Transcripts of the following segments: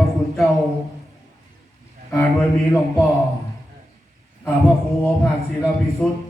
พระคุณเจ้าอาโดยมีหลวงป่ออาพระครูผ่านศิลปิสุทธิ์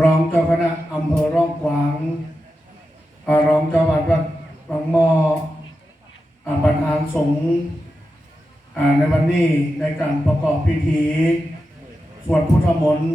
รองเจ้าคณะอำเภอร่องกวางอารองเจ้าวัดวัดบางมออาประธานสงฆ์อาในวันนี้ในการประกอบพิธี สวดพุทธมนต์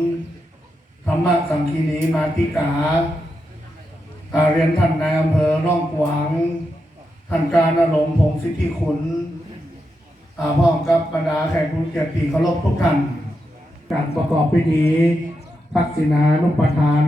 ธรรมะสังคีนีมาติกาอาเรียนท่านนายอำเภอร่องกวาง ท่านการณรงค์พงศิทธิคุณอาพร้อกับบรรดาแขกผู้เกียรติเคารพทุกท่านการประกอบพิธีทักษิณานุปทาน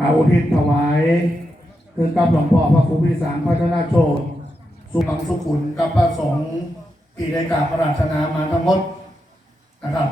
อาอุทิศถวาย คือกับหลวงพ่อพระครูพิสารพัฒนาโชตสุขังสุขุนกับพระสงฆ์ที่ได้กราบพระราชนามาทั้งหมดนะครับ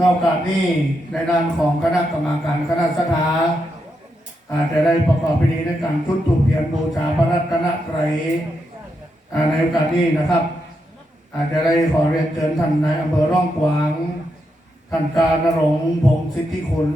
นอกจากนี้ในด้านของคณะกรรมการคณะสถา อาจจะได้ประกอบพิธีในการจุดถูกเทียนบูชาพระรัตนตรัยในโอกาสนี้นะครับ อาจจะได้ขอเรียนเชิญท่านนายอำเภอร่องกวางท่านการณรงค์พงศิทธิคุณ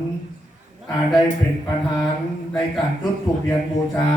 อาได้เป็นประธานในการจุดถูกเทียนบูชา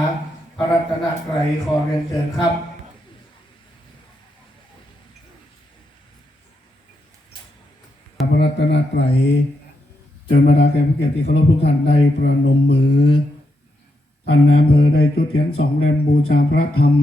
พระรัตนตรัยขอเรียนเชิญครับพระรัตนตรัย จริญบรรดาแก่ผู้เกียรติที่เคารพทุกท่านได้ประนมมือท่านนายอำเภอได้จุดเทียนสองเล่มบูชาพระธรรม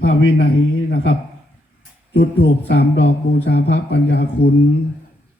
พระวินัยนะครับ จุดถูกสามดอกบูชาพระปัญญาคุณ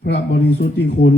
พระบริสุทธิคุณ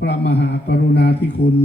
พระมหากรุณาธิคุณ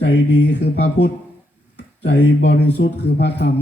ใจดีคือพระพุทธ ใจบริสุทธิ์คือพระธรรม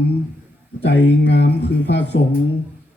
ใจงามคือพระสงฆ์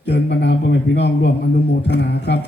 เจริญบรรดาพ่อแม่พี่น้องร่วมอนุโมทนาครับ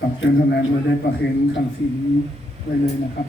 กับเชิญท่านนายอำเภอได้ประเคนคำสินไว้เลยนะครับ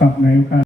กับในโอกาส